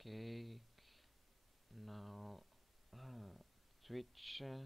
Okay. Now ah, switch. uh,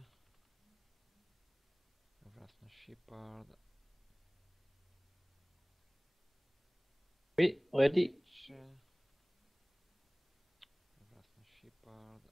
Shepard. Oui, ready. Switch. Shepard.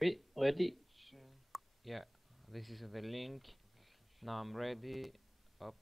Oui, ready. Yeah, this is the link. Now I'm ready. Up.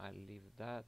I'll leave that.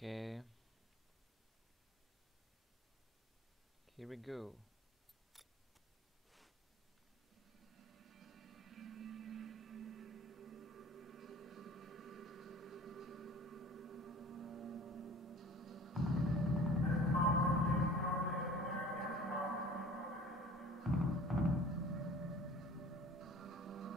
Okay. Here we go.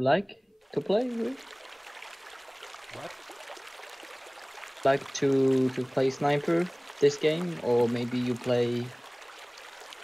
Like to play? with? What? Like to to play sniper this game, or maybe you play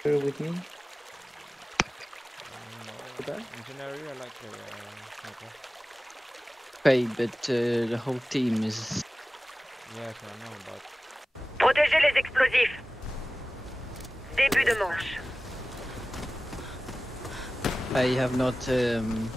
here with me? Um, no, Okay. in general, I like the uh, sniper. Okay, but uh, the whole team is. Yes, I know, but Protégez les explosifs. Début de manche. I have not um,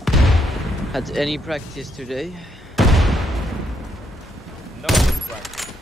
had any practice today? no practice.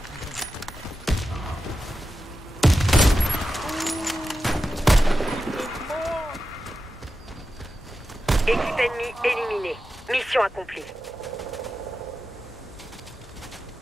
Équipe ennemie éliminée. Mission accomplie.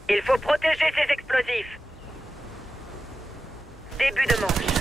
Il faut protéger ces explosifs. Début de manche.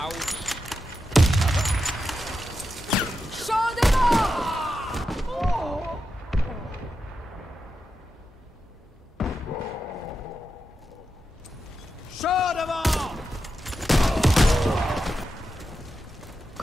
Ouch!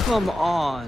Come on!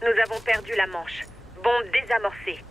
Nous avons perdu la manche. Bombe désamorcée.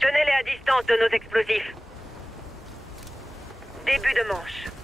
Tenez-les à distance de nos explosifs. Début de manche.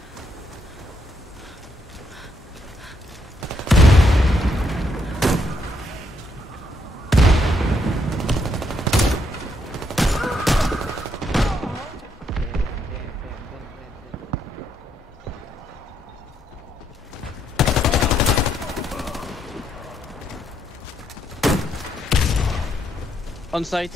On site.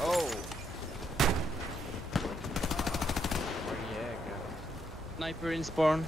Oh! Sniper in spawn.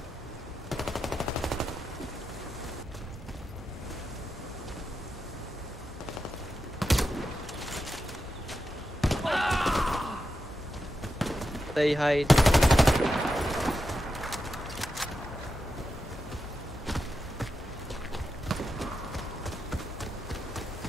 They hide.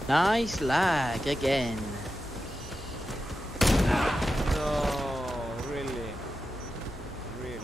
Nice lag again. No, really? Really?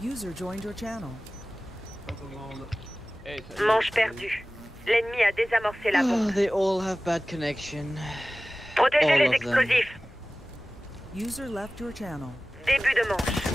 User joined your channel. Manche perdue. L'ennemi a désamorcé la bombe. Oh, bombe. they all have bad connection. Protégez all les explosifs. User left your channel. Début de manche.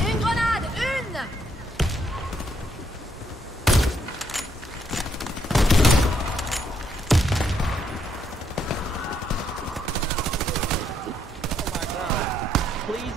Une grenade Une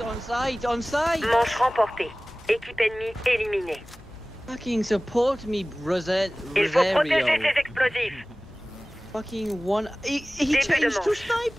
on site, on site! Manche remportée. Équipe ennemie éliminée. Fucking support me, Rosette. Il faut protéger ces explosifs. Fucking one. He, he changed to snipe!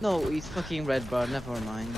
No, he's fucking red bar, never mind.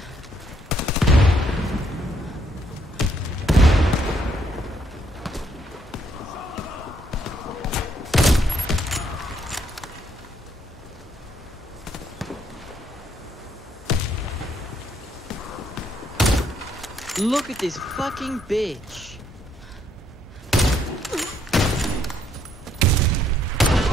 Look at this fucking bitch.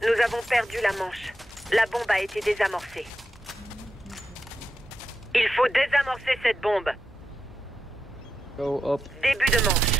Nous avons perdu la manche. La bombe a été désamorcée. Il faut désamorcer cette bombe. Go up. Début de manche.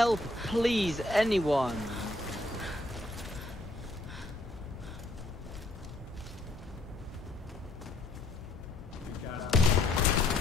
Help, please, anyone.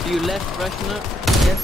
You left Rushna? Yes.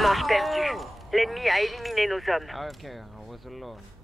Manche perdue. L'ennemi a éliminé nos hommes. Ah, Okay, I was alone.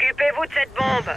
Occupez-vous de cette bombe.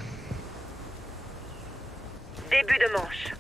Début de manche.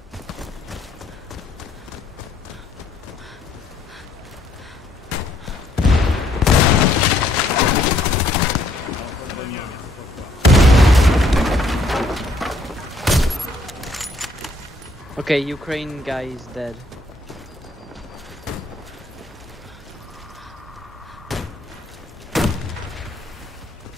Okay, Ukraine guy is dead.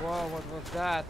Whoa, what was that?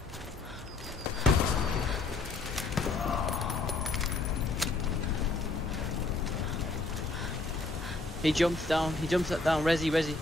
He jumps down. He jumps down. Resi, Resi.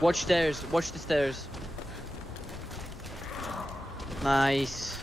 Watch stairs. Watch the stairs. Nice.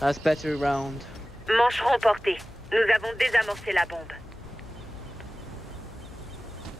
That's better round. Manche remportée. Nous avons désamorcé la bombe.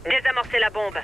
Désamorcé la bombe.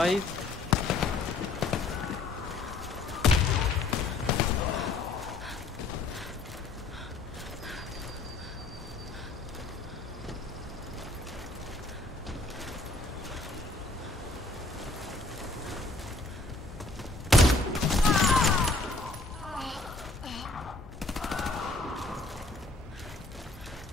Aí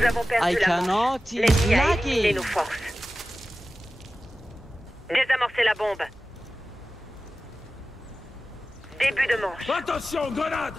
Nous avons perdu I la manche. L'ennemi a éliminé nos forces. Désamorcer la bombe. Début de manche. Attention, grenade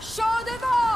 Chaud devant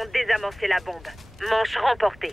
avons désamorcé la bombe. Manche remportée.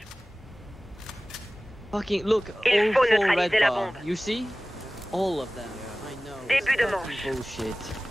Fucking look, Il all faut four neutraliser red la bombe. You see? All of them. I know. it's Début de manche. Bullshit.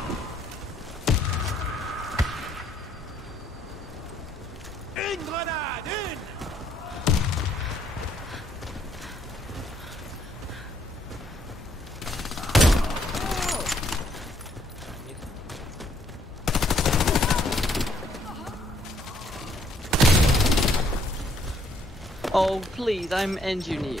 Please, I'm engineer.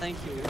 Thank you.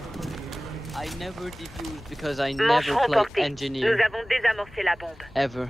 I never defuse because I Manche never play remportée. engineer Nous avons désamorcé la bombe. ever.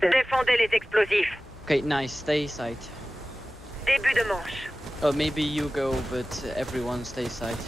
Défendez les explosifs. Okay, nice. Stay side. Début de manche. Oh, maybe you go, but everyone stay side.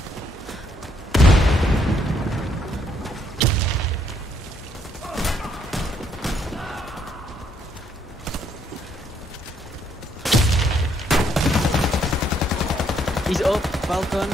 Balcon.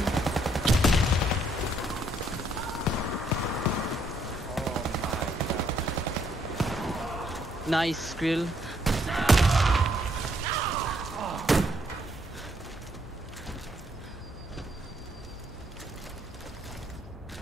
Nice, Skrill.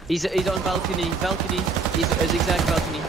He's, he's on balcony, balcony. He's a zigzag balcony.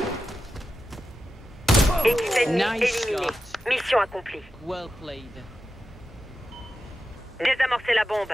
Équipe ennemie Nice éliminée. Mission accomplie. Well played. Désamorcer la bombe.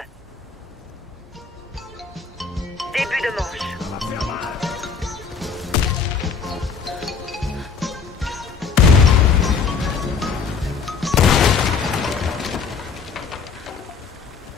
de nós.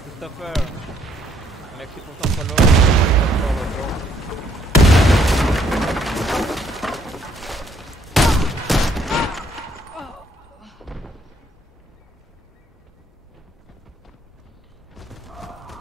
Christopher,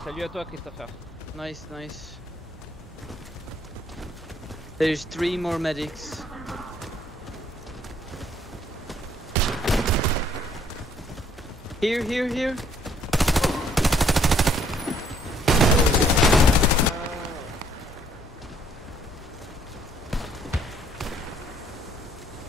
Salut à toi Christopher. Nice, nice. There's three more medics. Here, here, here.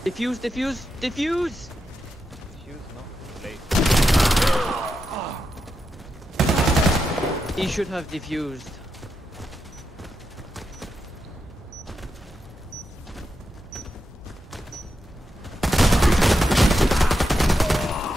Diffuse, diffuse, diffuse! Shoes, no? Play. He should have diffused.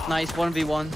Nice 1v1.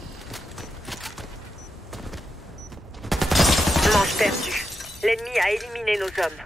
Manche perdue. L'ennemi a éliminé nos hommes.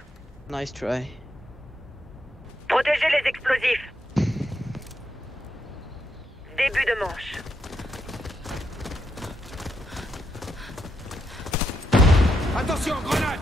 Nice try. Protégez les explosifs. Début de manche. Attention, grenade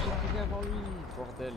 J'ai tiré avant lui, bordel.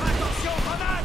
Attention, grenade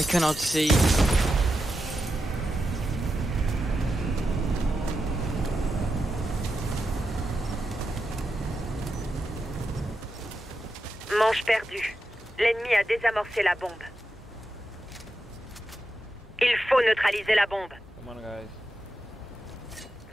I cannot see. Manche perdue. L'ennemi a désamorcé la bombe. Il faut neutraliser la bombe. Come on guys.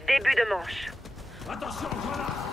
Début de manche. Attention, grenade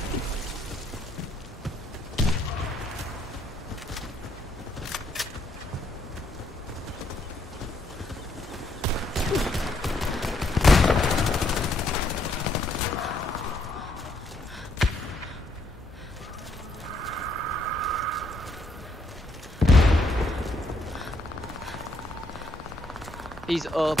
Bobby's up.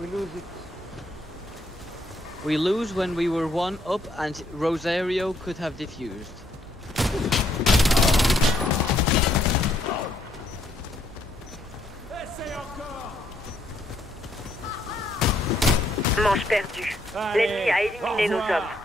We lose it. We lose when we were one up and Rosario could have defused. Manche perdue. L'ennemi a éliminé nos hommes.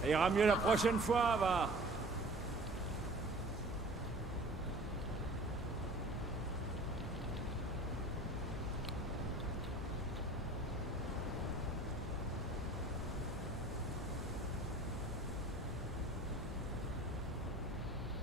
Ça ira mieux la prochaine fois, va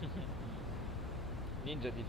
Ninja defuse.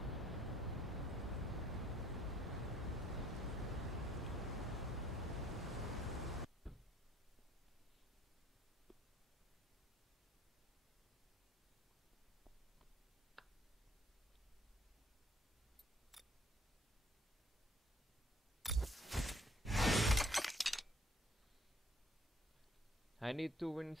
I need two wins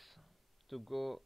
to go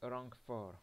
rank 4.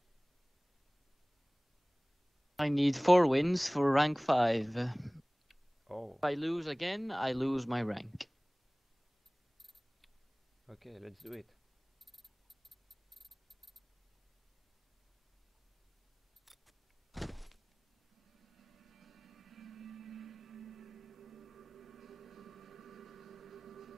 I need four wins for rank five. Oh. If Oh, I lose again, I lose my rank. okay, let's do it.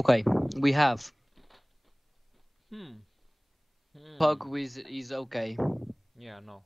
Okay, we have Hmm. Hmm. Pug with is okay. Yeah, no.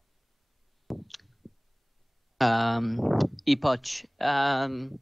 Um, Epoch. Um,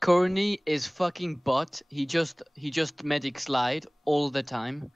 Corny is fucking bot. He just he just medic slide all the time.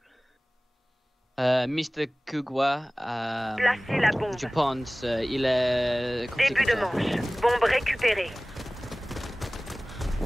Euh, Mr. Kugwa, euh, Placez la bombe. je pense, euh, il est. comme Début de manche. Bombe récupérée.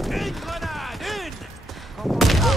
Une grenade Une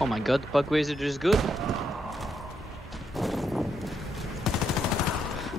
Oh my god, Pug Wizard is good.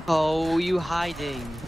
Oh, you hiding.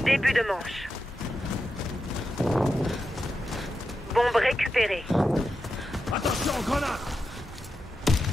Début de manche. Bombe récupérée. Attention, grenade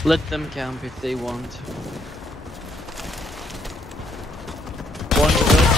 Let them camp if they want. One good.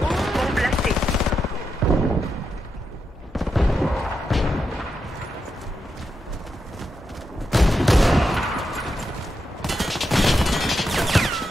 Bombe lâchée.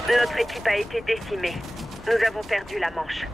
Notre équipe a été décimée. Nous avons perdu la manche.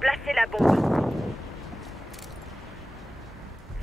Placez la bombe.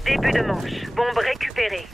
Début de manche. Bombe récupérée.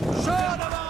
Chaud devant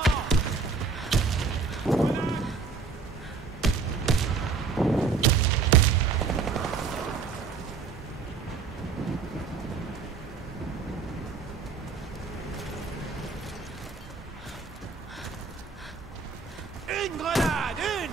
Une grenade Une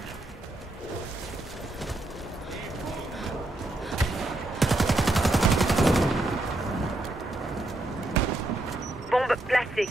Bombe placée.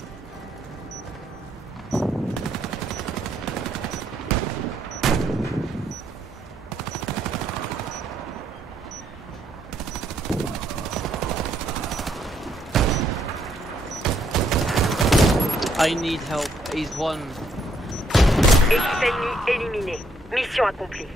I need help. He's one. Équipe ennemie éliminée. Mission accomplie.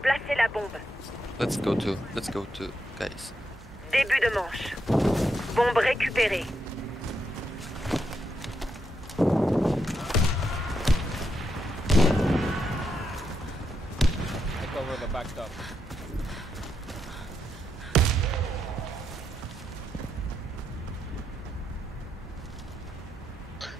Placez la bombe. Let's go to. Let's go to. Guys. Début de manche. Bombe récupérée.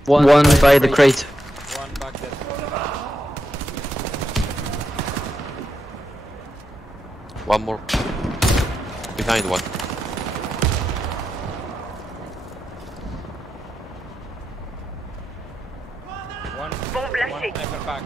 One, one by the crate. One back dead. One more. Behind one. One, one sniper back.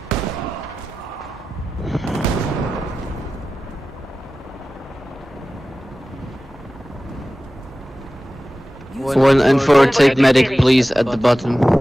User One and four, four, take medic please at the bottom.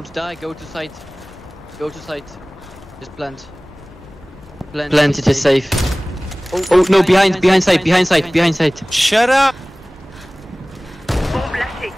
Don't die, go to site. Go to site. Just plant. Plant, plant it is safe. Oh, no, behind, behind site, behind site, behind site. Shut up! Bombe lâchée.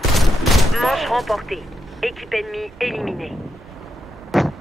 Manche remportée. Équipe ennemie éliminée.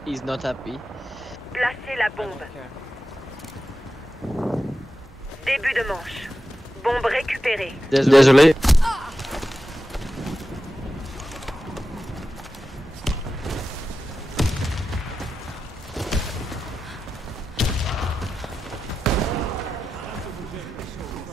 He's not happy. Placez la bombe. Début de manche. Bombe récupérée. Désolé.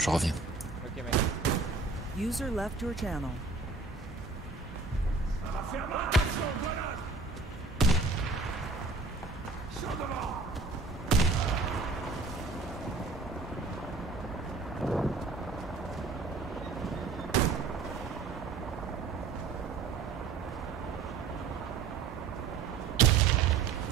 Je reviens. User left your channel.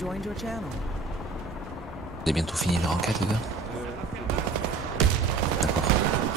Joined your channel. Vous avez bientôt fini leur enquête les gars D'accord.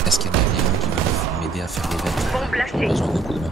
Est-ce qu'il y en a quelqu'un qui veut m'aider à faire les vêtements Bombe J'ai besoin d'un coup de main.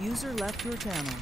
User left your channel.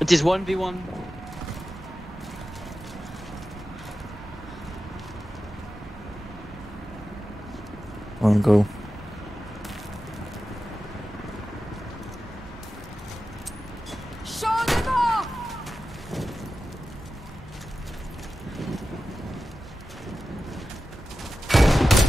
It is 1v1. One go.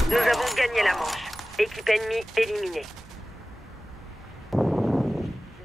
Nous avons gagné la manche. Équipe ennemie éliminée.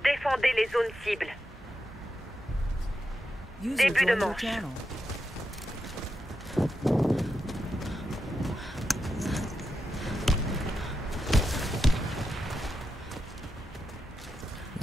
Défendez les zones cibles. Début de manche.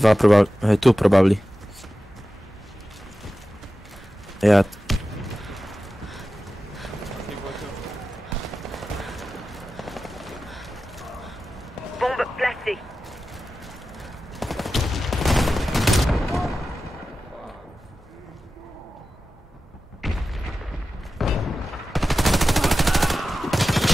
Dva probably, hey, two probably.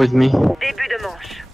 With me. Début de manche.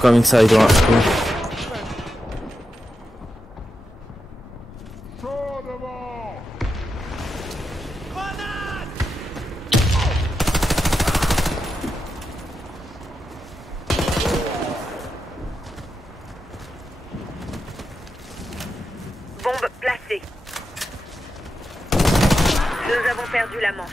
Coming side. One.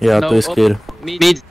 Yeah, No, is oh. clear. Mid. Mid.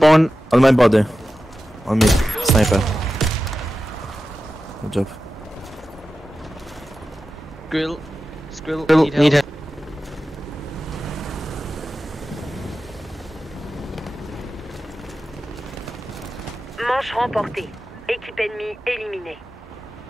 The The spawn. spawn on my body. On me. Sniper. Good job. Grill. Skrill. Grill, Need need help. Manche remportée. Équipe ennemie éliminée.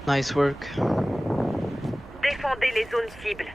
Nice work. Défendez les zones cibles.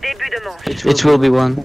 Début de manche. It will, it will be one.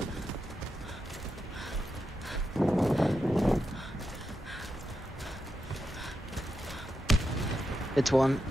It's one.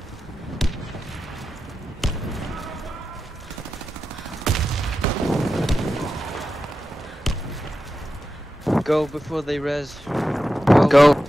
Go before they res. Go. Go.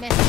Merci.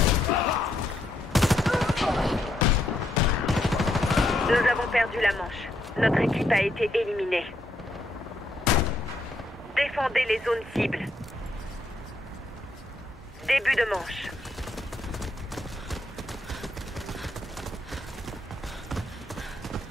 Nous avons perdu la manche. Notre équipe a été éliminée. Défendez les zones cibles. Début de manche.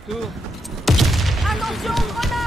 Two. Attention, grenade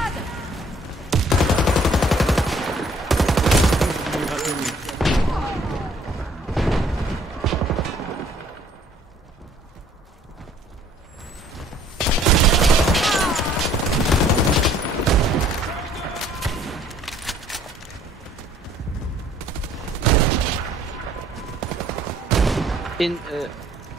In. Uh,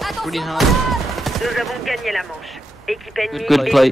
Attention, Green grenade Nous avons gagné la manche. Équipe ennemie Good play.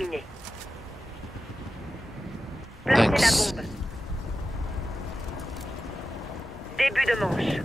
Thanks. la bombe. Début de manche.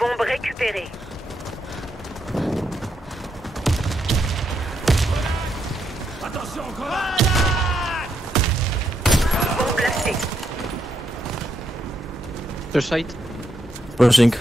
Bombe récupérée. Attention, grenade Bombe placée. their site. Pushing.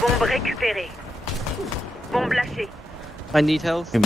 Bombe récupérée. Bombe lâchée. I need health. Him.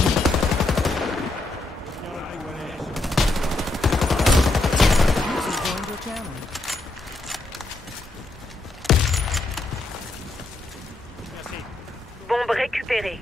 Récupérée.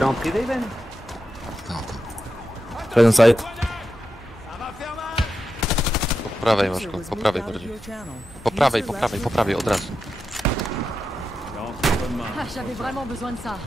Non, side. Po prawej masz go, po prawej bardziej. Po prawej, po prawej, po prawej, od razu. J'avais vraiment besoin de ça.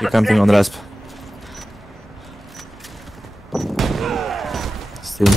You're camping on rasp. Still.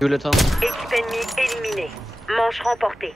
Juleton. Équipe ennemie éliminée. Manche remportée.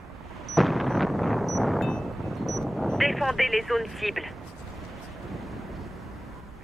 Défendez les zones cibles.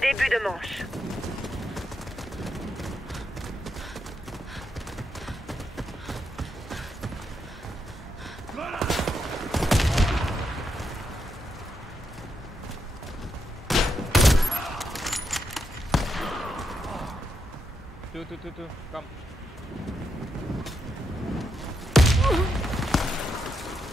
Début de manche. Two, two, two, two. Come.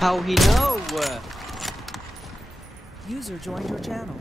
How he know? User joined your channel.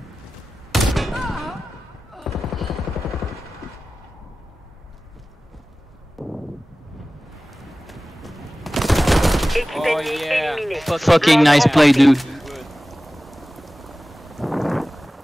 Oh, yeah. Fucking nice play, dude.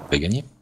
Vous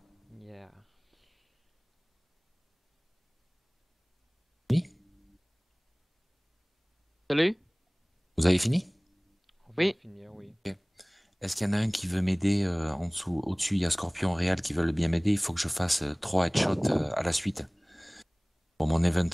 Vous avez fini? Oui. Est-ce qu'il y en a un qui veut m'aider euh, en dessous Au-dessus, il y a Scorpion Real qui veulent bien m'aider. Il faut que je fasse euh, trois headshots euh, à la suite pour mon event.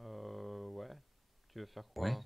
Euh, ouais. Tu veux faire quoi? Ouais.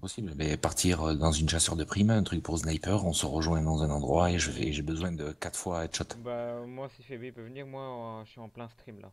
Possible. Mais partir euh, dans une chasseur de primes, un truc pour sniper, on se rejoint dans un endroit et j'ai besoin de quatre fois headshot. Bah, moi, si Phoebe peut venir, moi, je suis en plein stream là.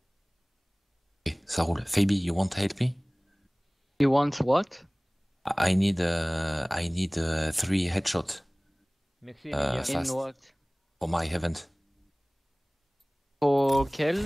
Ok, ça roule. Phoebe, you want to help me? You want what? I need, uh, I need uh, three headshots Merci, Euh, Liliane. In what? for my event. For quel?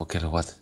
Okay, what?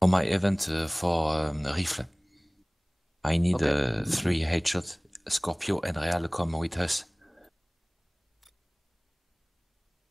For my event uh, for um, rifle. I need Okay. uh, three headshots. Scorpio and Real come with us.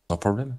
No problem?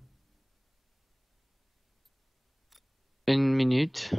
Une minute.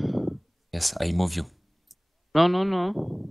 Yes, I move you. No, no, no.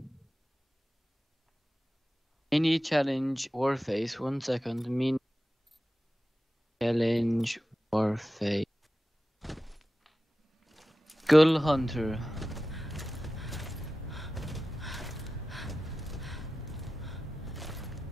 Any challenge or face. One second. Min challenge or face. Skull Hunter.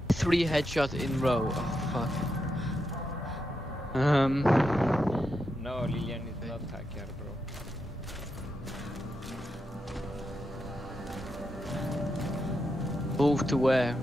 Three headshots in row. Oh, fuck. Um. No, Lilian is not hacker, Move to where?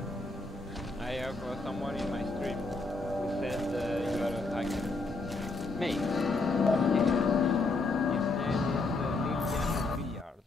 I have uh, someone in my stream who said uh, you are a hacker. Me. His name is uh, Lilian Billiard.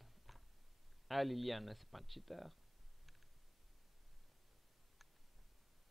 Ah, Lilian, c'est pas un cheater.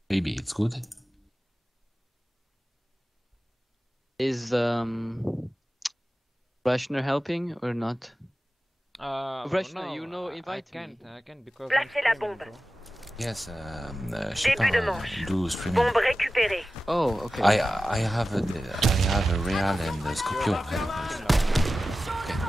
Maybe it's good. Is um Rashner helping or not? Uh, Vreshna, no, you know, I- invite I can't, I can't because Placez la bombe. bro. Yes, um, uh, je Début pas, de manche. do streaming. Bombe récupérée. Oh, okay. I I have a I have a Real and a Scorpio.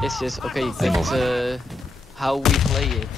Yes, yes, okay. I But know. uh, how we play it?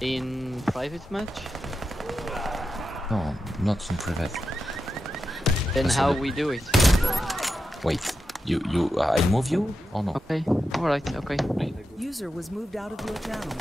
In private match? No, not in private. Then That's how we do it? Wait, you you uh, I move you or no? Okay, alright, okay. User was moved out of your channel.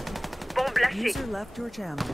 Bombe lâchée. User left your channel.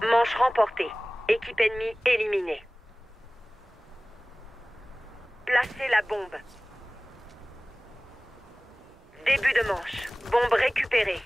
Manche remportée. Équipe ennemie éliminée. Placez la bombe. Début de manche. Bombe récupérée.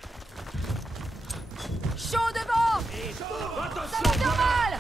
Chaud devant Ça va faire mal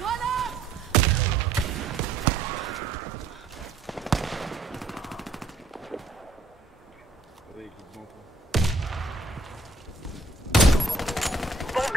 Grenade Bombe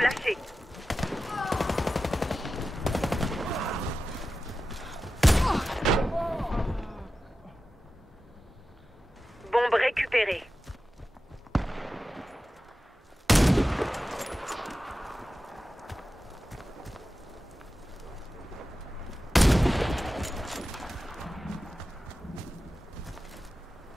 Bombe récupérée.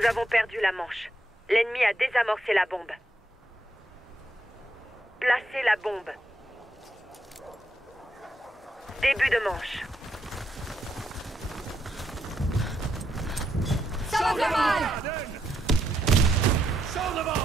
Nous avons perdu la manche. L'ennemi a désamorcé la bombe. Placez la bombe. Début de manche. Ça va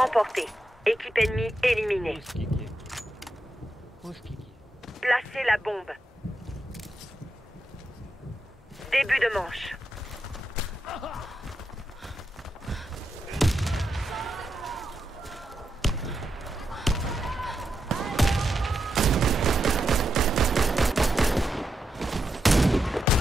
remporté. Équipe ennemie éliminée. Placez la bombe. Début de manche.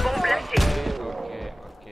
Bombe placée. Ok, ok.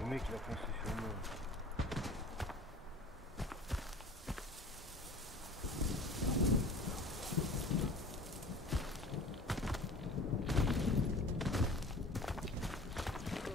Le mec il a foncé sur moi.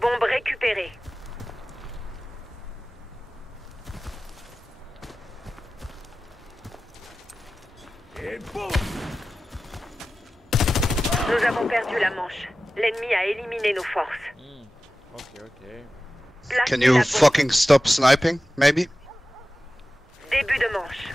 Bombe récupérée. Et boum Nous avons perdu la manche. L'ennemi éliminé nos forces. Hmm. Ok, ok. Can you fucking stop sniping, maybe? Début de manche.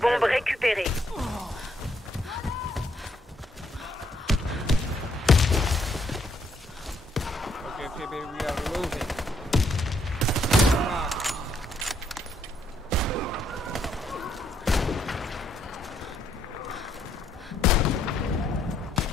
Bombe récupérée. Okay, okay, baby, we are losing.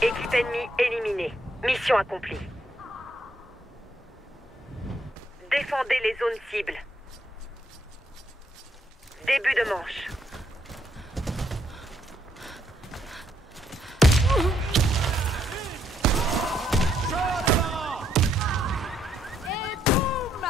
Équipe ennemie éliminée. Mission accomplie. Défendez les zones cibles. Début de manche. Et boum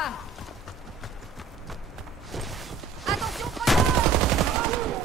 Attention, grenade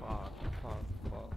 Fuck, fuck, fuck.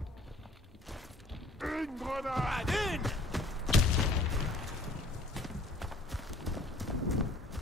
Une grenade Une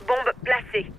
Bombe placée.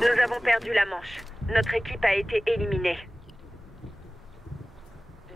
Nous avons perdu la manche. Notre équipe a été éliminée.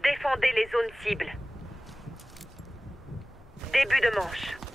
Défendez les zones cibles. Début de manche.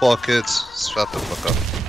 Fuck it. Shut the fuck up.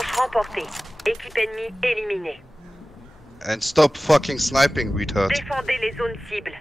Manche remportée. Équipe ennemie éliminée. And stop fucking sniping, retard. Défendez les zones cibles.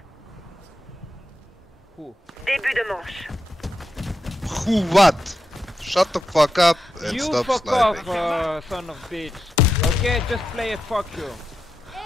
Who? Début de manche. Who what? Shut the fuck up and you stop fuck sniping. off, uh, son of bitch. Okay, just play it, fuck you.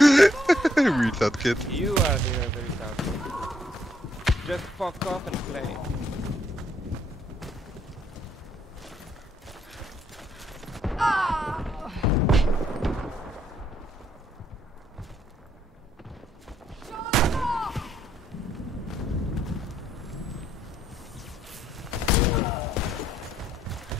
retard kid. You are the other retard. Just fuck off and play.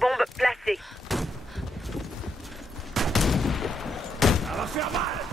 Bombe placée. Ça va faire mal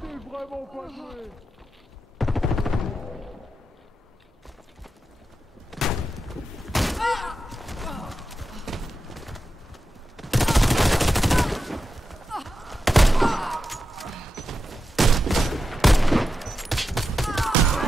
C'est vraiment pas joué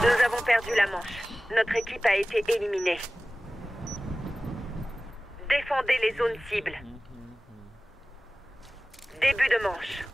Nous avons perdu la manche. Notre équipe a été éliminée. Défendez les zones cibles. Mhm. Début de manche.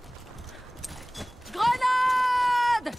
Grenade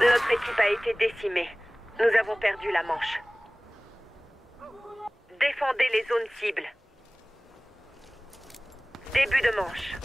Notre équipe a été décimée. Nous avons perdu la manche. Défendez les zones cibles. Début de manche.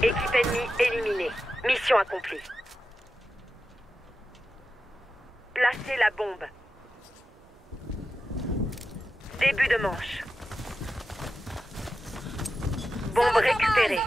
Équipe ennemie éliminée. Mission accomplie. Placez la bombe. Début de manche. Bombe récupérée.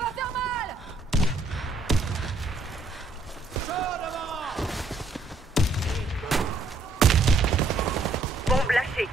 Bombe lâchée.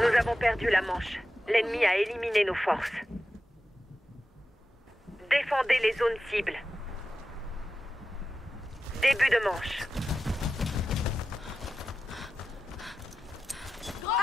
Nous avons perdu la manche. L'ennemi a éliminé nos forces. Défendez les zones cibles. Début de manche.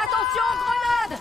Attention, grenade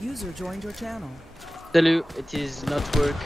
User joined your channel. Salut, it is not work.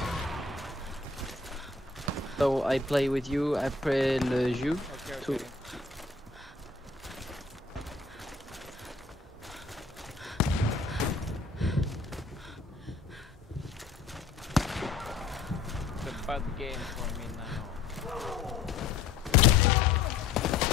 So I play with you après le jeu. Ok, Tout. ok. It's a bad game for me now.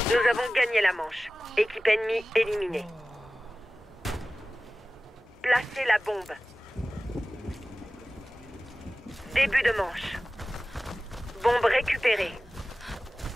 Nous avons gagné la manche. Équipe ennemie éliminée. Placez la bombe. Début de manche. Bombe récupérée.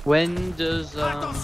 When does um,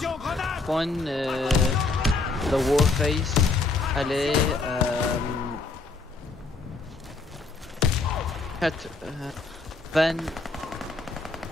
when uh, the war phase allait um, cut uh, van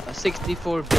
uh, 64 bit,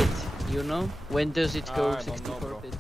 you know? When does it go Ah, I don't know, 64 bro. bit?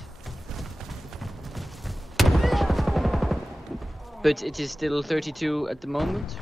But it is still 32 at the moment.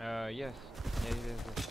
Uh, yes. Yes, yes, yes.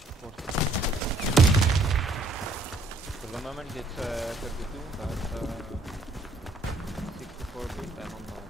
For the moment it's uh, 32, but uh, 64 bit, I don't know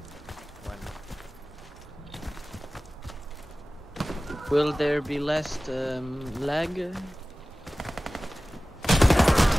when. Will there be less um, lag?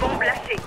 Bombe lâchée.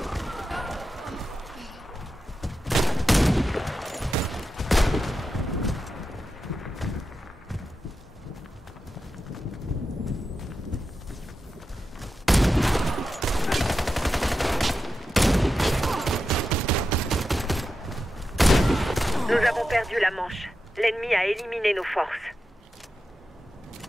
La manche. L'ennemi a éliminé nos forces.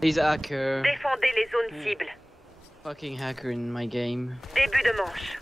He's a hacker. Défendez les zones cibles. Fucking hacker in my game. Début de manche.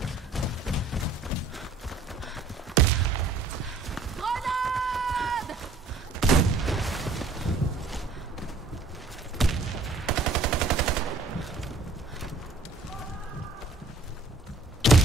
Grenade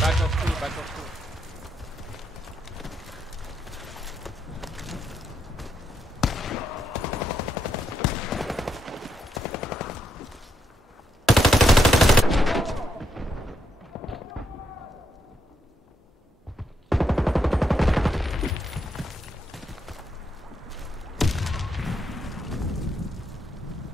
Back of two, back of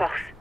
éliminé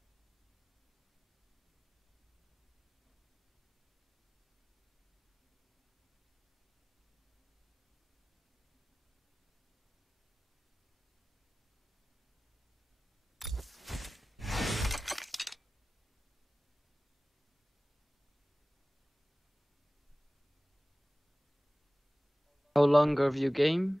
How long have you game?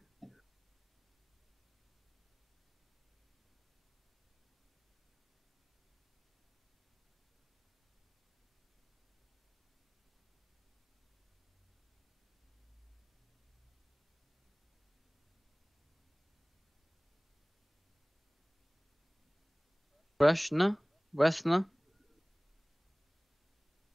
Rushna? Wesna?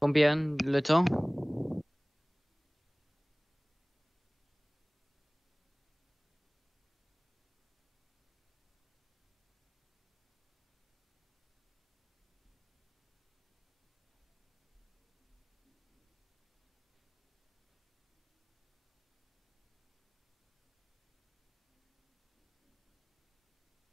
Combien le temps?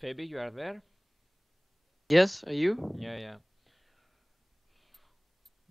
Phoebe, you are there? Yes, are you? Yeah, yeah.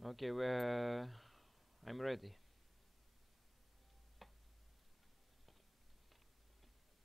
Okay, well, uh, I'm ready.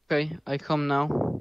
Okay, I come now.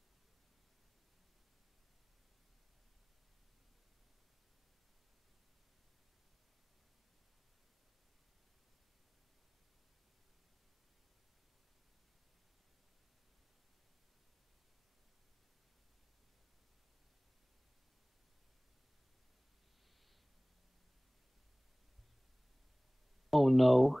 No.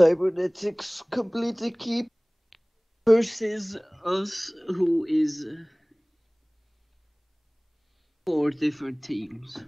Cybernetics completely keep versus us who is four different teams.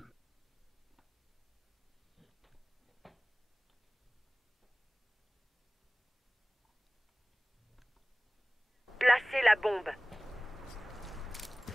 Placez la bombe.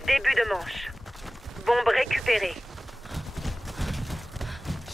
Début de manche. Bombe récupérée.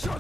Oh,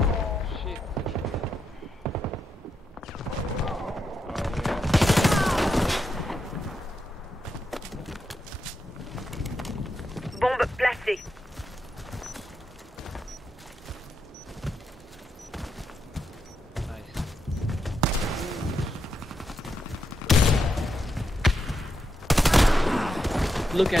look at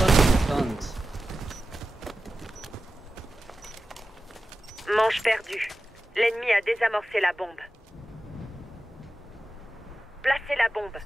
fucking cunt. Manche perdue. Désamorcé la bombe. Placez la bombe.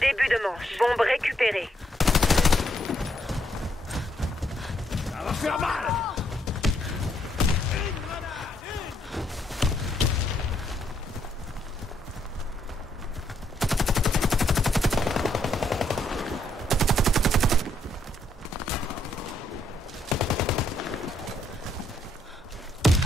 Début de manche. Bombe récupérée. Ça va faire mal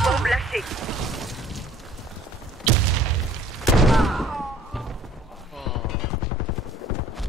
Bombe lâchée.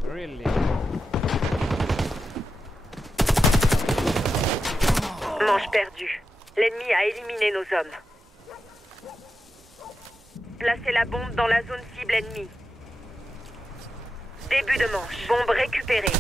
Really? Perdue. L'ennemi a éliminé nos hommes. Placez la bombe dans la zone cible ennemie. Début de manche. Bombe récupérée.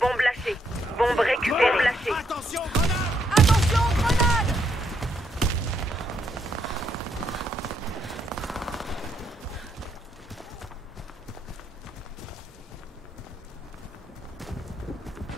Bombe lâchée. Bombe récupérée. Lâchée. Attention, grenade Attention, grenade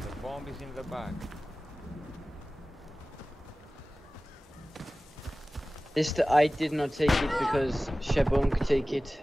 The bomb is in the back. This the, I did not take it because Shabunk take it.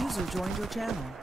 User joined your channel.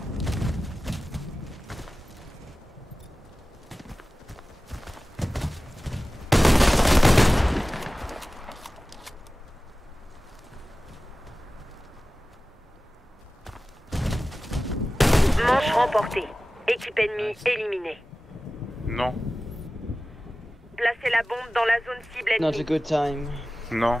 Not a good time. non,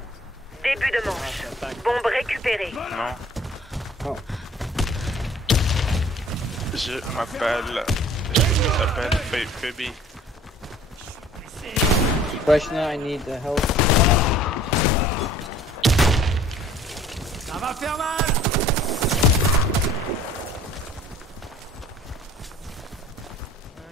Début de manche. Bombe récupérée. non. Oh. Je m'appelle. Je m'appelle Phoebe. Krishna, I need the help. Ça va faire mal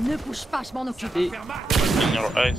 Ne bouge pas, je m'en occupe. Et- Faire mal In your eyes.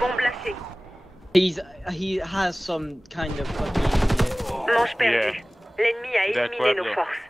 Bombe lâchée. He's he has some kind of fucking. Manche perdue. Yeah. L'ennemi a éliminé nos forces.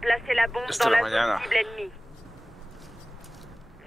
Placez la bombe dans la zone cible ennemie.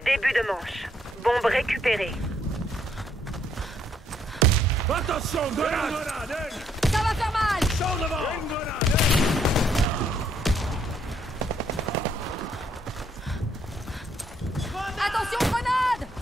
Début de manche. Bombe récupérée. Attention, grenade Ça va faire mal Chaud devant grenade Attention, grenade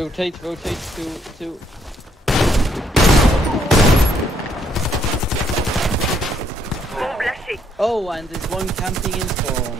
Rotate, rotate to to. Oh, and there's one camping in spawn.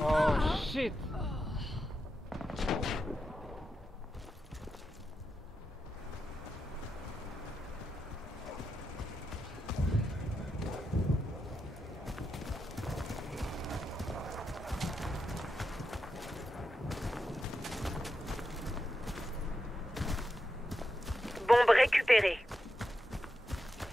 Oh shit!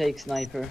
take sniper.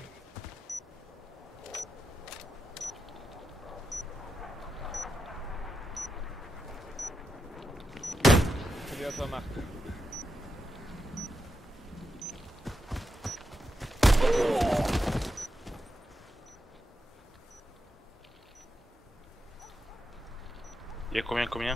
Il y a combien combien?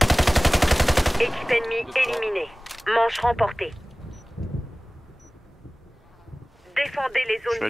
Équipe ennemie éliminée. Manche remportée.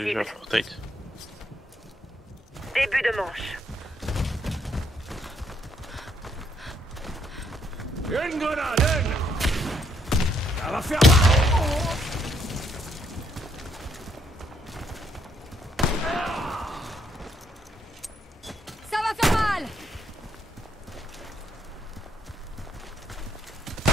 Ele já volta.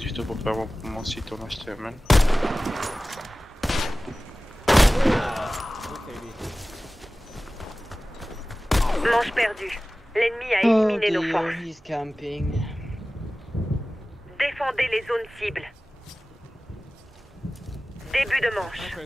juste pour faire mon site en HTML. Manche perdue. L'ennemi a oh, éliminé oh nos forces. Camping. Défendez les zones cibles. Début de manche.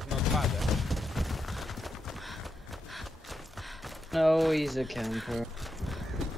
No, he's a camper.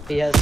He has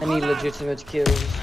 any, any legitimate kills.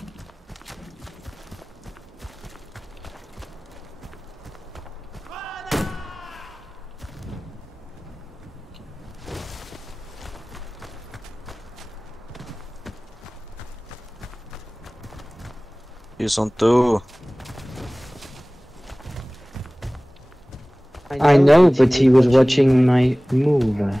I know, I know but he was watching my move.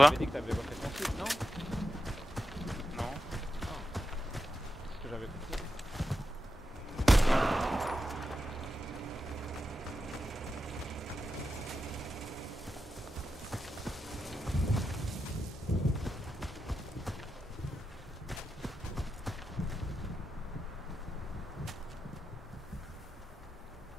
Smoka?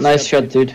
Nice shot, dude.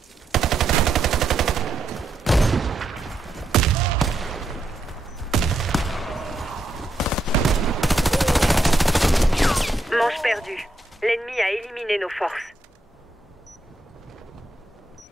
nos forces.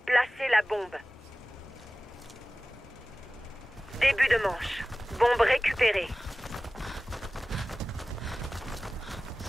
Placez la bombe. Début de manche. Bombe récupérée.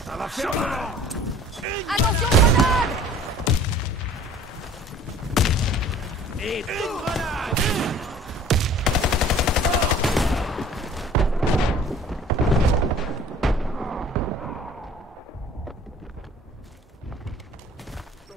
Ça va faire mal Attention, grenade Et une grenade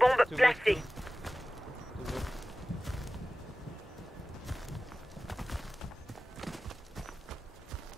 Bombe blessing.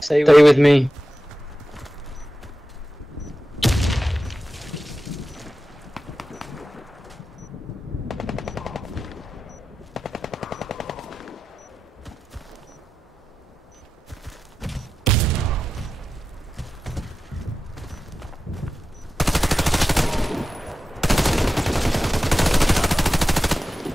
Stay with me.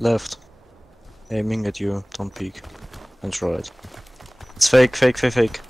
Left. Aiming at you, don't peek. That's right. It's fake, fake, fake, fake.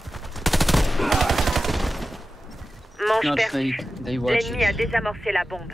Manche perdue. L'ennemi a it. désamorcé la bombe.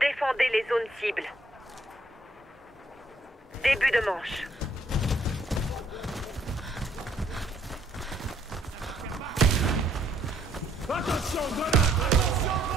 Défendez les zones cibles. Début de manche. Attention, Attention,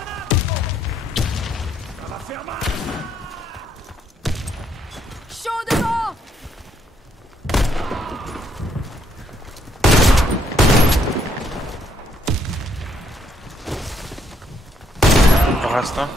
un.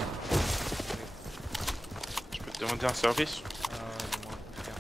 Je peux te demander un service Euh, dis-moi, tiens.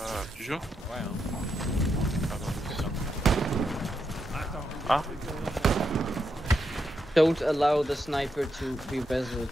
euh, Tu joues Ouais, hein. Ah Don't allow the sniper to be bezeled.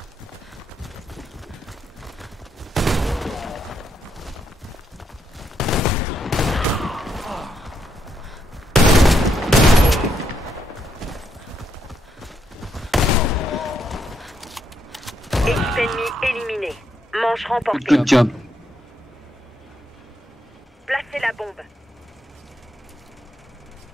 Équipe ennemie. Manche remportée. Good job.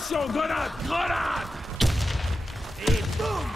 Attention, grenade Grenade! Et boum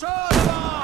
Chaud devant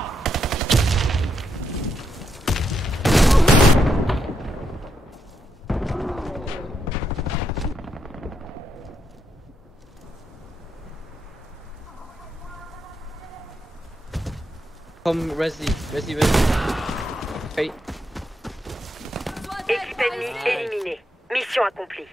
Come, Resi, Resi, Resi. Hey, Sois tête Équipe ennemie éliminée. Mission accomplie.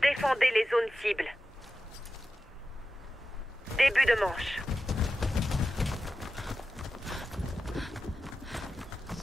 Défendez les zones cibles. Début de manche.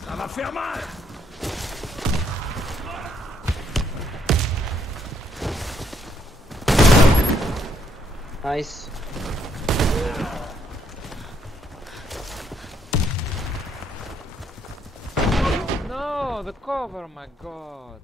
Ça va faire mal nice. No, the cover, my god.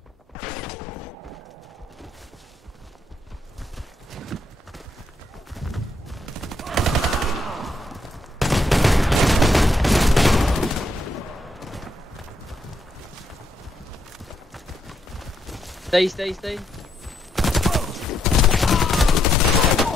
Stay, stay, stay.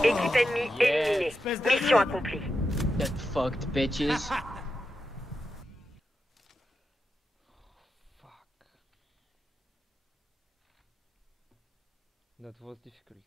Équipe ennemie Yes. éliminée. Mission noob. accomplie. Get fucked, bitches. That was difficult.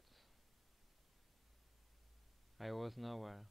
I was nowhere.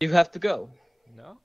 you have to go. No?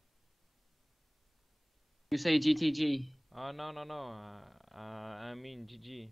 You say GTG. Oh no no no. Uh, uh, I mean GG.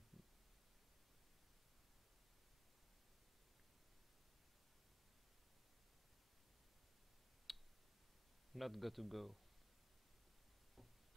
Not go to go.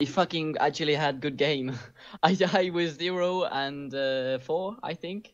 He fucking actually had good game. I I was zero and uh, four, I think.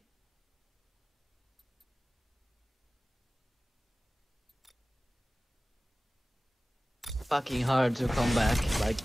Fucking hard to come back, like.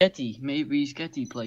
Getty, maybe Getty play.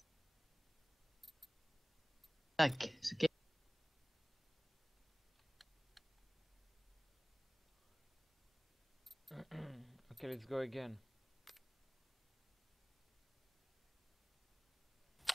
Back, Sketty. Okay, let's go again.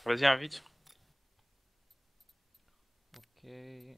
Vas-y, invite. Okay.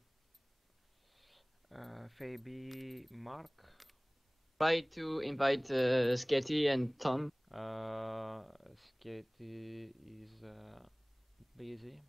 Uh, Fabi, Mark. Try to invite uh, Sketty and Tom. Uh, Sketty is uh, busy.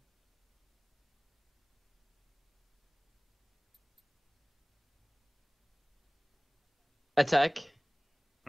Attack.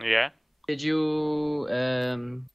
Yeah. Did you um,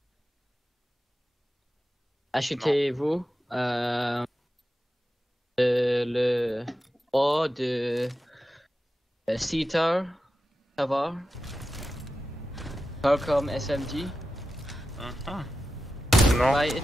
achetez-vous euh, le, O de Cetar Savar Qualcomm SMG? Mhm. Non. Buy it.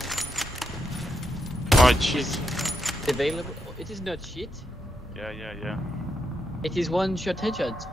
Oh, shit. Available. It is not shit. Yeah, yeah, yeah. It is one shot headshot.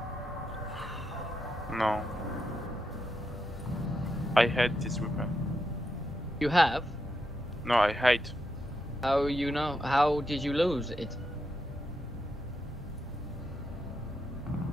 No. I hate this weapon. You have. No, I hate. How you know? How did you lose it?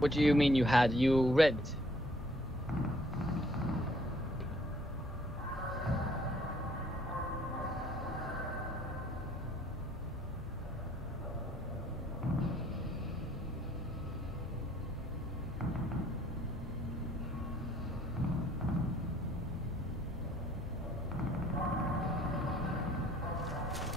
What do you mean you had? You read?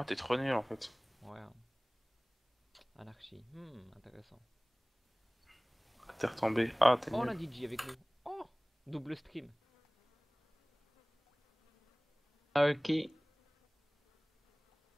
Ah. Ah, t'es trop nul en fait. Ouais. Anarchie. Hmm, intéressant. T'es retombé. Ah, t'es Oh, on a nul. DJ avec nous. Oh, double stream. Ok.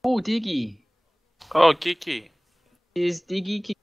Oh, Diggy. Oh, Kiki. Is Diggy ki-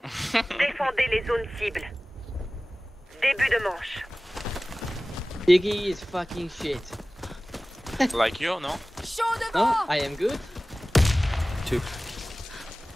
Défendez les zones cibles. Début de manche. Diggy is fucking shit. like you, no? Chaud No, I am good. Two.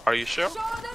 Are you sure Chaud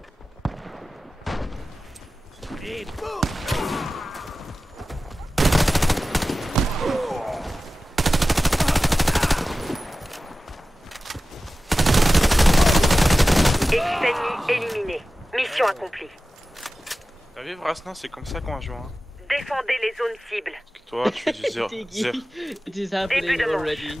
C'est comme ça qu'on joue. Hein. Défendez les zones cibles. Toi, tu fais du zéro. Diggy, zéro. it is happening Début de manche. already.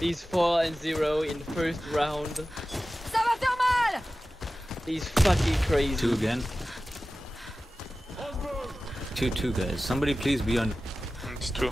He's 4 and 0 in first round. Ça va faire mal He's fucking crazy. Two again. Two, two guys. Somebody please be on. It's two.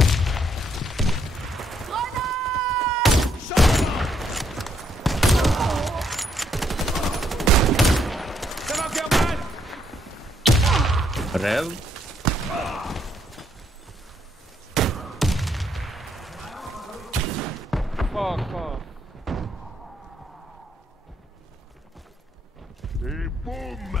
Et boum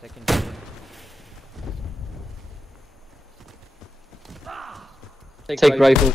Second kill. Take rifle.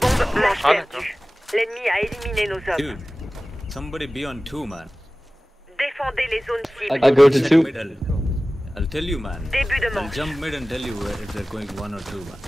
Bombe manche perdue. L'ennemi a éliminé nos hommes. Dude, somebody be on two, man. Défendez les zones cibles. I go to two. Mid, I'll, I'll tell you, man. Début de I'll jump mid and tell you where if they're going one or two, man.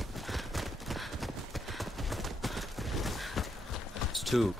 It's two.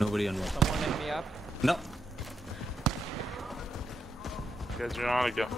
Nobody on one. Someone let me up. No. Il y a du 1, les gars.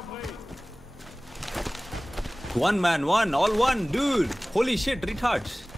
One man, one, all one, dude. Holy shit, retards.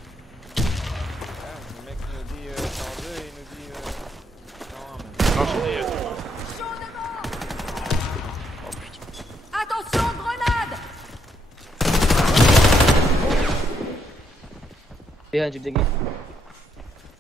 You, Diggy.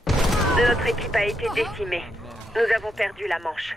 De notre équipe a été décimée. Nous avons perdu la manche.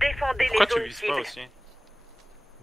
Défendez Pourquoi les tu zones vises pas cibles. aussi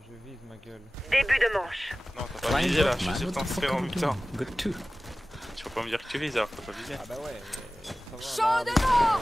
Je vise ma gueule. Début de manche. Non, t'as pas visé là, je suis frère en même temps. Good too. Tu peux pas me dire que tu vises alors que t'as pas visé. Ah bah ouais, mais ça va. Chaud euh, vais pas...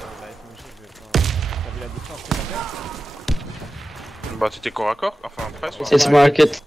T'as vu la distance que t'as fait Bah, t'étais corps à corps Enfin, presque. quoi. It's market.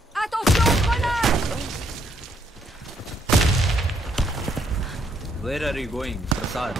Where are you going, Prasad?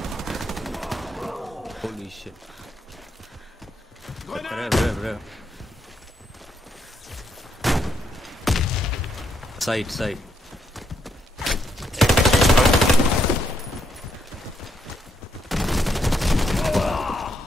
Holy shit. Rev, rev, rev. Side, side.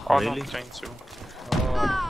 Oh Really? non, tiens, une seconde.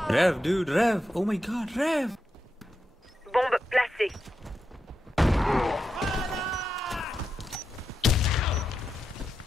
Rev, dude, Rev. Oh my god, Rev. Bombe placée.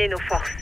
L'ennemi nos forces.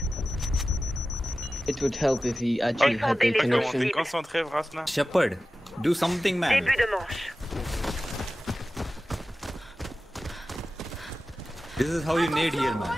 It would help if he actually had Défendez the les Comment t'es connection. concentré, Vrasna Shepard, do something, man. Début de manche. This is how you need here, man.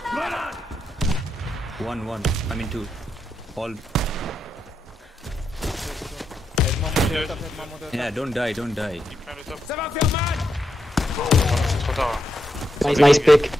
One, one. I mean two. All. Aide-moi à monter au top, aide-moi à monter au top. Yeah, don't die, don't die. Nice, prend le top. Ça va faire mal C'est trop tard. hein. Nice, nice pick.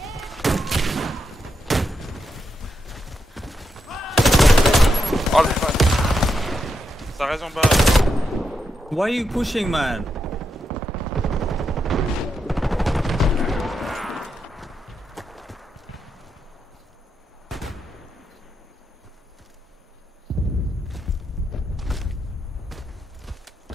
Oh le fan Ça raison bas. Why are you pushing, man?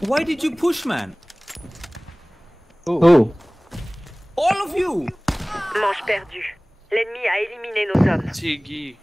Why did you push, man? Oh. All of you! Manche perdue. L'ennemi a éliminé nos hommes. Tiggy.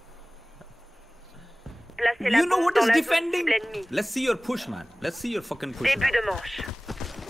Placez la You know bombe what dans is la defending? cible. Let's see your push, man. Let's see your fucking push. Début de manche.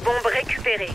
Bombe récupérée.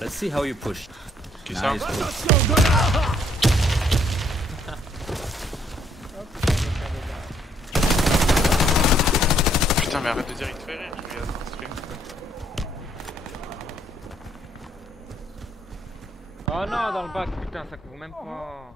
Let's see how you push. Qui ça Putain, mais arrête de dire il te fait rire, je regarde stream. Oh non, dans le bac, putain, ça court même pas.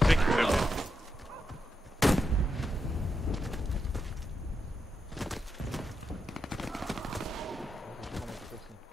Tu sais qu'il te fait rire.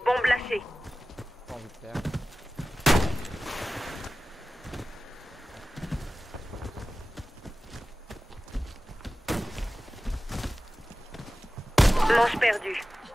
Bombe lâchée. Pas envie de faire.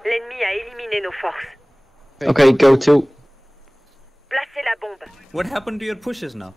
L'ennemi a éliminé nos forces. Okay, go to. Placez la bombe. What happened to your pushes now?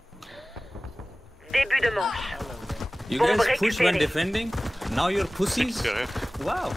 Début de manche. You Bombe guys push when defending? Now you're pussies? Wow.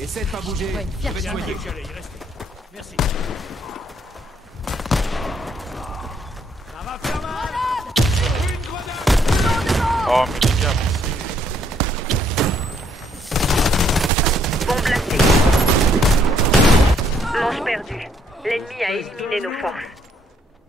Essaie de pas bouger. Je vais soigner. Merci. Ça va faire mal Une grenade Oh, mais les gars, merci. Perdu. L'ennemi a éliminé nos forces.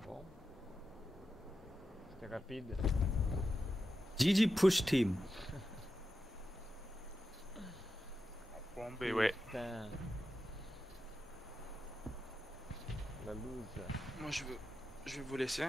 Bon. C'était rapide. GG push team. Bon, ben ouais. Putain. La loose. Moi, je veux, je vais vous laisser.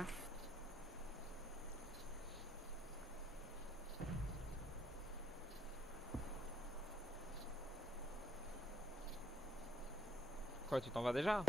Quoi, tu t'en vas déjà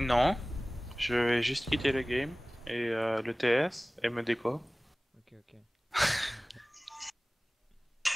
Non. Je vais juste quitter le game et euh, le TS et me déco. Ok, ok.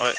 Ouais.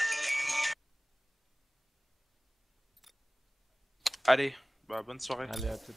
Allez, bah bonne soirée. Allez, à tout.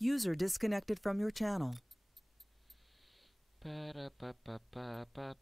User disconnected from your channel. Parapapapapap.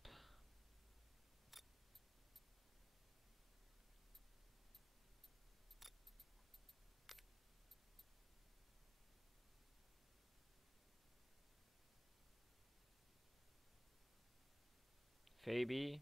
Phoebe,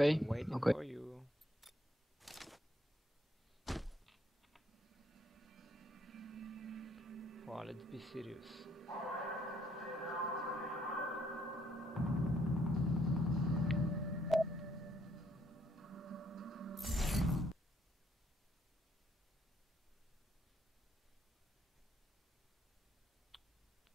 Okay. I'm waiting Okay. for you. Wow, let's be serious.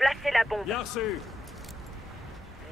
Placez la bombe. Bien reçu.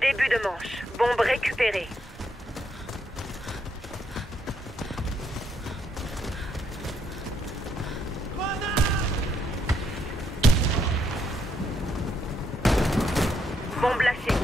Début de manche. Bombe récupérée. Bombe lâchée.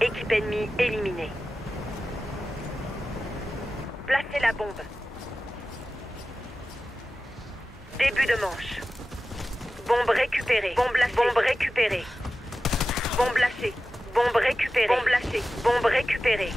Équipe ennemie éliminée. Placez la bombe. Début de manche. Bombe récupérée. Bombe lâchée. Bombe récupérée. Bombe lâchée. Bombe récupérée. Bombe lâchée. Bombe récupérée.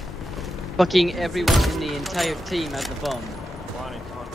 Fucking everyone in the entire team has the bomb. One, it's one.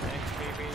Thanks, baby.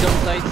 Jump site.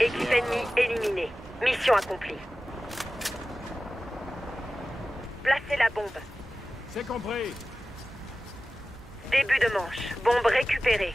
Équipe ennemie éliminée. Mission accomplie. Placez la bombe. C'est compris. Début de manche. Bombe récupérée.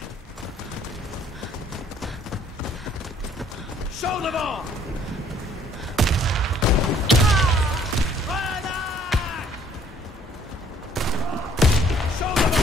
Chaud devant. Chaud devant.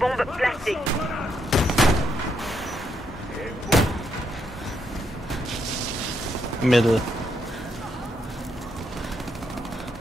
Bombe placée. Middle.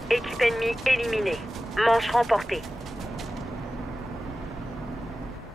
Équipe ennemie éliminée. Manche remportée.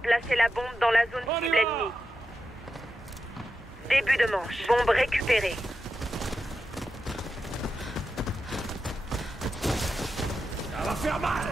Placez la bombe dans la zone cible ennemie. Début de manche. Bombe récupérée. Ça va faire mal.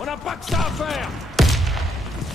On n'a pas que ça à faire.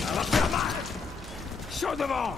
Ça va faire mal. Chaud devant.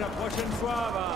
La prochaine fois, va.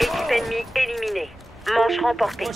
Équipe ennemie éliminée. Manche remportée.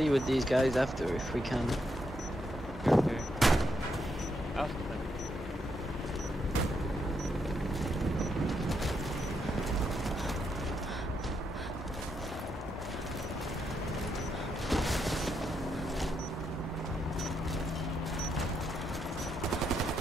Play with these guys after if we can. Okay. Ask them.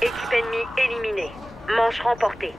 Équipe ennemie éliminée. Manche remportée.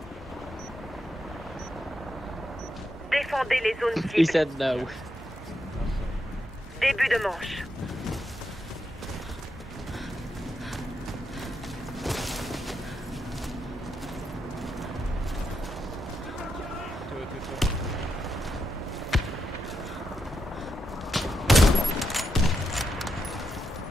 Défendez les zones He said no.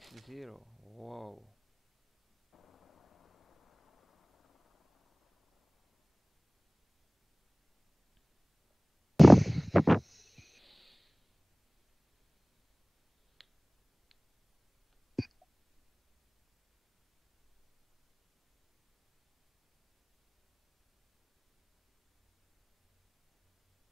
Six zero. Whoa.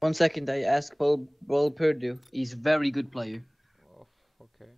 One second, I ask Paul, Paul Purdue. He's very good player. Oh, okay.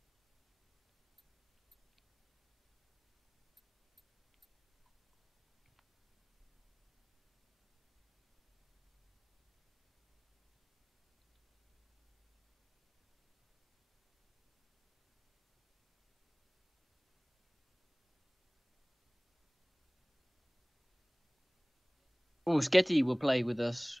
Oh, Sketty will play with us.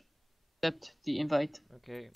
Accept the invite. Okay.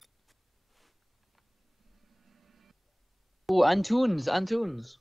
Oh, and Toons, and Toons.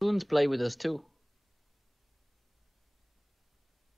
Toons play with us too.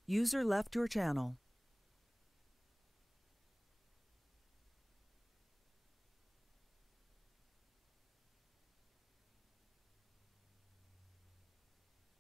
User left your channel.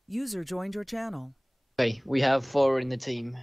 User joined your channel. Okay, we have four in the team.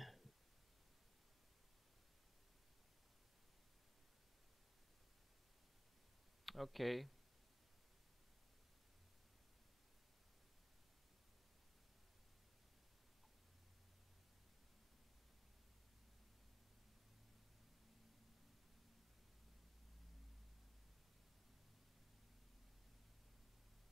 Okay.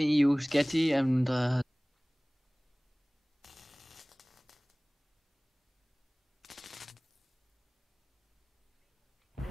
use Getty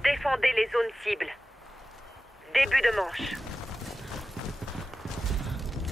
Défendez les zones cibles. Début de manche.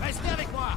Restez avec moi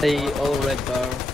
They all red.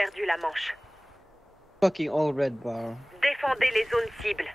Perdu la manche. Fucking all red bar. Défendez les zones cibles.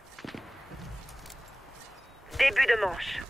Début de manche.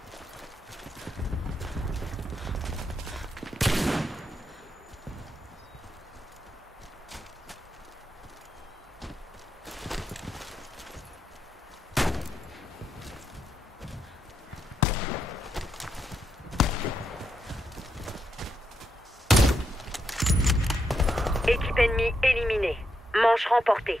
Équipe ennemie éliminée. Manche remportée.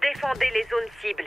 Défendez les zones cibles.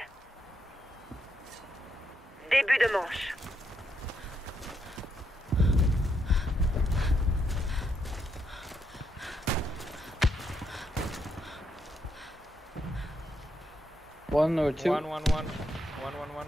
One or two? One, one, one. One, one, one.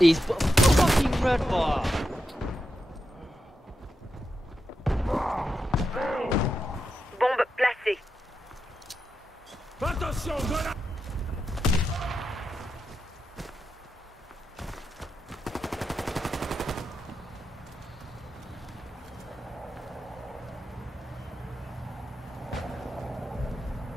He's fu- fucking red bar.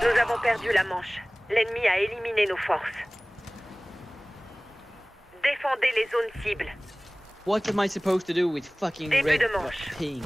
Nous avons perdu la manche. L'ennemi a éliminé nos forces. Défendez les zones cibles. What am I supposed to do with fucking Début red de manche. ping?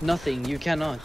Nothing, you cannot.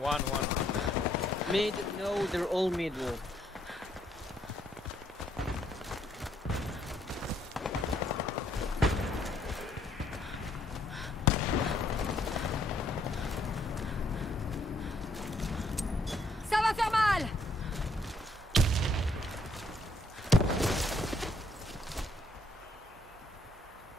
One, one. Mid, no, they're all middle.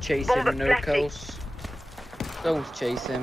Chase him, Nurkos. Don't chase him.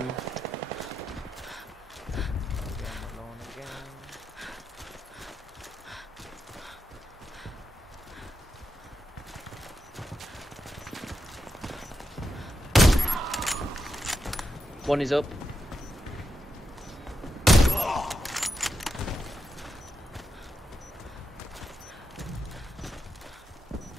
One is up.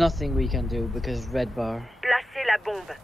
Nothing we can do because red bar. Placez la bombe.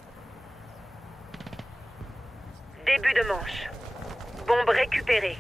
Début de manche. Bombe récupérée.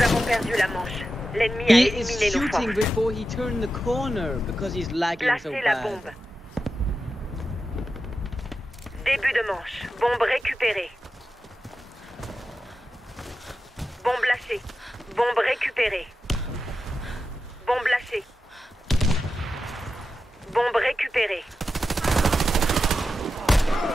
Nous avons perdu la manche. L'ennemi a He is éliminé nos shooting forces. before he turned the corner because he's lagging so Placez la bad. bombe. Début de manche. Bombe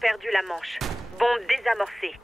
perdu la manche. Bombe désamorcée.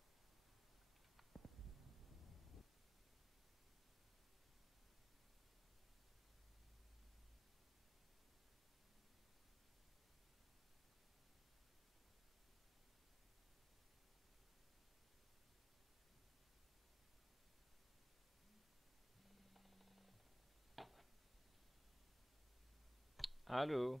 Allô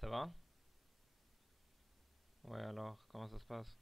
Ça va? Ouais alors, comment ça se passe?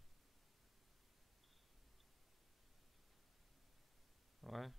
Ouais.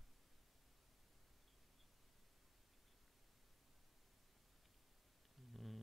Hmm,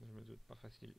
je me doute, pas facile.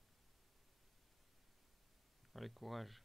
Allez, courage.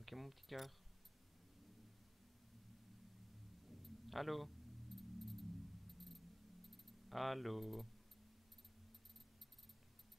Ok mon petit cœur. Allô Allô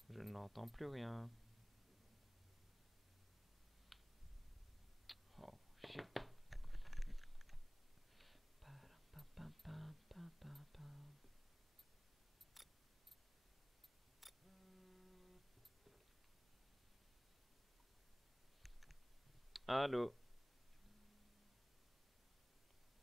Je n'entends plus rien. Oh shit. Allô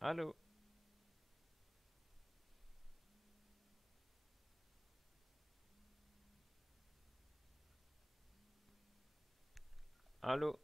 Allô Allô.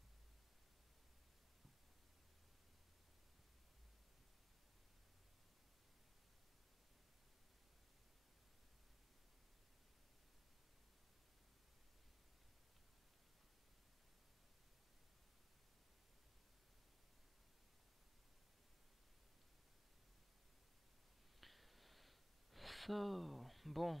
Bon.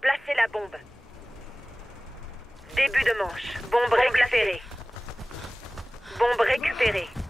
Placez la bombe. Début de manche. Bombe, bombe récupérée. Bombe récupérée.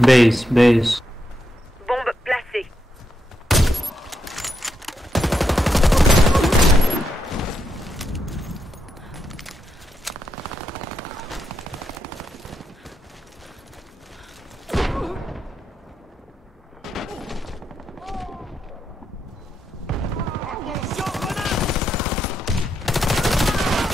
Base, base.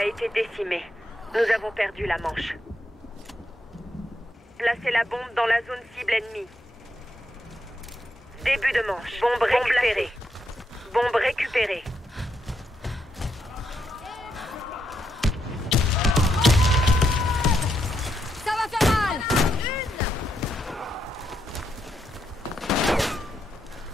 A été décimée. Nous avons perdu la manche. Placez la bombe dans la zone cible ennemie. Début de manche. Bombe récupérée. Bombe récupérée.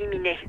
éliminé.